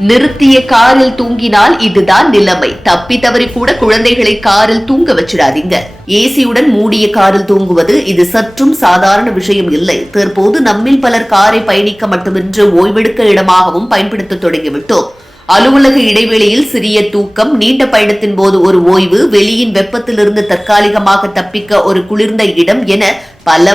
நிறுத்திய காரில் தூங்கினால் இதுதான் நிலைமை. தப்பி தவறி கூட குழந்தைகளை காரில் தூங்க வச்சிடாதீங்க. ஏசியுடன் மூடிய காரில் தூங்குவது இது சற்றும் சாதாரண விஷயம் இல்லை. தற்போது நம்மில் பலர் காரை பயணிக்க மட்டுமின்றி ஓய்வெடுக்க இடமாகவும் பயன்படுத்த தொடங்கிவிட்டோம். அலுவலக இடைவெளியில் சிறிய தூக்கம் நீண்ட பயணத்தின் போது ஒரு ஓய்வு வெளியின் வெப்பத்திலிருந்து தற்காலிகமாக தப்பிக்க ஒரு குளிர்ந்த இடம் என பல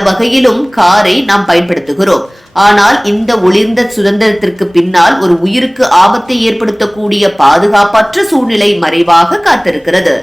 வகையிலும் காரை நாம் பயன்படுத்துகிறோம். ஆனால் இந்த ஒளிர்ந்த சுதந்திரத்திற்கு பின்னால் ஒரு உயிருக்கு ஆபத்தை ஏற்படுத்தக்கூடிய பாதுகாப்பற்ற சூழ்நிலை மறைவாக காத்திருக்கிறது.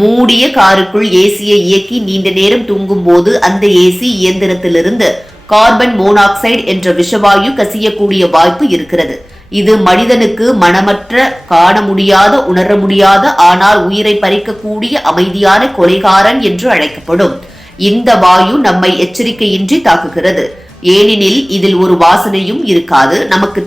மூடிய காருக்குள் ஏசியை இயக்கி நீண்ட நேரம் தூங்கும் போது அந்த ஏசி இயந்திரத்திலிருந்து கார்பன் மோனாக்சைடு என்ற விஷவாயு கசியக்கூடிய வாய்ப்பு இருக்கிறது. இது மனிதனுக்கு மனமற்ற காண முடியாத உணர முடியாத ஆனால் உயிரை பறிக்கக்கூடிய அமைதியான கொலைகாரன் என்று அழைக்கப்படும். இந்த வாயு நம்மை எச்சரிக்கையின்றி தாக்குகிறது. ஏனெனில் இதில் ஒரு வாசனையும் இருக்காது. நமக்கு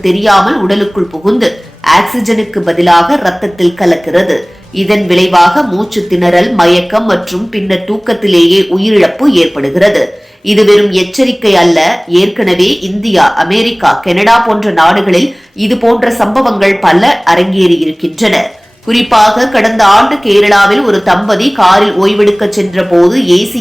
தெரியாமல் உடலுக்குள் புகுந்து ஆக்சிஜனுக்கு பதிலாக ரத்தத்தில் கலக்கிறது. இதன் விளைவாக மூச்சு திணறல் மயக்கம் மற்றும் பின்னர் தூக்கத்திலேயே உயிரிழப்பு ஏற்படுகிறது. இது வெறும் எச்சரிக்கை அல்ல. ஏற்கனவே இந்தியா அமெரிக்கா கனடா போன்ற நாடுகளில் இது போன்ற சம்பவங்கள் பல அரங்கேறி இருக்கின்றன குறிப்பாக கடந்த ஆண்டு கேரளாவில் ஒரு தம்பதி காரில் ஓய்வெடுக்க சென்ற போது ஏசி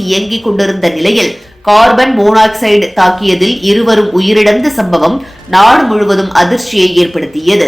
இயங்கிக் கொண்டிருந்த நிலையில் கார்பன் மோனாக்சைடு தாக்கியதில் இருவரும் உயிரிழந்த சம்பவம் நாடு முழுவதும் அதிர்ச்சியை ஏற்படுத்தியது.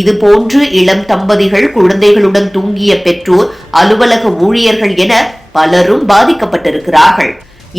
இது போன்று இளம் தம்பதிகள் குழந்தைகளுடன் தூங்கிய பெற்றோர் அலுவலக ஊழியர்கள் என பலரும் பாதிக்கப்பட்டிருக்கிறார்கள்.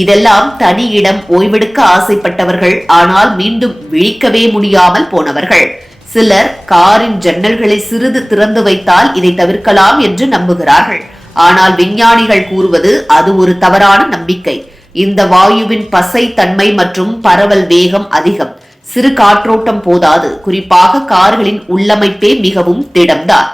இதெல்லாம் தனி இடம் ஓய்வெடுக்க ஆசைப்பட்டவர்கள் ஆனால் மீண்டும் விழிக்கவே முடியாமல் போனவர்கள். சிலர் காரின் ஜன்னல்களை சிறிது திறந்து வைத்தால் இதை தவிர்க்கலாம் என்று நம்புகிறார்கள். ஆனால் விஞ்ஞானிகள் கூறுவது அது ஒரு தவறான நம்பிக்கை. இந்த வாயுவின் பசை தன்மை மற்றும் பரவல் வேகம் அதிகம். சிறு காற்றோட்டம் போதாது. குறிப்பாக கார்களின் உள்ளமைப்பே மிகவும் திடம்தான்.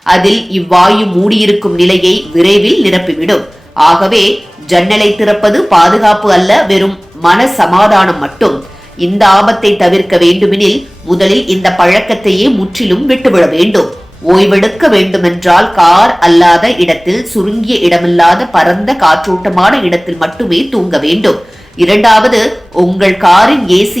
அதில் இவ்வாயு மூடியிருக்கும் நிலையை விரைவில் நிரப்பிவிடும். ஆகவே ஜன்னலை திறப்பது பாதுகாப்பு அல்ல வெறும் மன சமாதானம் மட்டும். இந்த ஆபத்தை தவிர்க்க வேண்டுமெனில் முதலில் இந்த பழக்கத்தையே முற்றிலும் விட்டுவிட வேண்டும். ஓய்வெடுக்க வேண்டுமென்றால் கார் அல்லாத இடத்தில் சுருங்கிய இடமில்லாத பரந்த காற்றோட்டமான இடத்தில் மட்டுமே தூங்க வேண்டும். இரண்டாவது உங்கள் காரின் ஏசி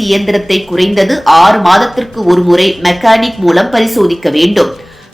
இயந்திரத்தை குறைந்தது ஆறு மாதத்திற்கு ஒரு முறை மெக்கானிக் மூலம் பரிசோதிக்க வேண்டும்.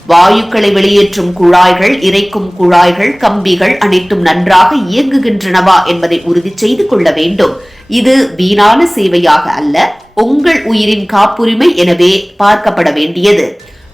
வாயுக்களை வெளியேற்றும் குழாய்கள் இறைக்கும் குழாய்கள் கம்பிகள் அனைத்தும் நன்றாக இயங்குகின்றனவா என்பதை உறுதி செய்து கொள்ள வேண்டும். இது வீணான சேவையாக அல்ல உங்கள் உயிரின் காப்புரிமை எனவே பார்க்கப்பட வேண்டியது.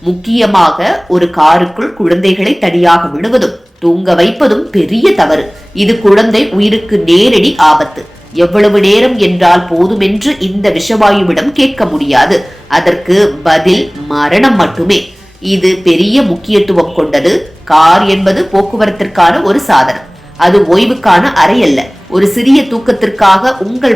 முக்கியமாக ஒரு காருக்குள் குழந்தைகளை தனியாக விடுவதும் தூங்க வைப்பதும் பெரிய தவறு. இது குழந்தை உயிருக்கு நேரடி ஆபத்து. எவ்வளவு நேரம் என்றால் போதுமென்று இந்த விஷவாயுவிடம் கேட்க முடியாது. அதற்கு பதில் மரணம் மட்டுமே. இது பெரிய முக்கியத்துவம் கொண்டது. கார் என்பது போக்குவரத்திற்கான ஒரு சாதனம். அது ஓய்வுக்கான அறை அல்ல ஒரு சிறிய தூக்கத்திற்காக உங்கள்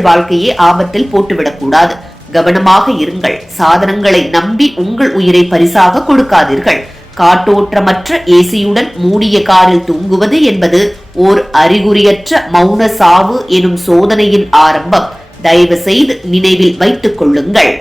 வாழ்க்கையை ஆபத்தில் போட்டுவிடக்கூடாது. கூடாது கவனமாக இருங்கள். சாதனங்களை நம்பி உங்கள் உயிரை பரிசாக கொடுக்காதீர்கள். காட்டோற்றமற்ற ஏசியுடன் மூடிய காரில் தூங்குவது என்பது ஓர் அறிகுறியற்ற மௌன சாவு எனும் சோதனையின் ஆரம்பம். தயவு செய்து நினைவில் வைத்துக் கொள்ளுங்கள்.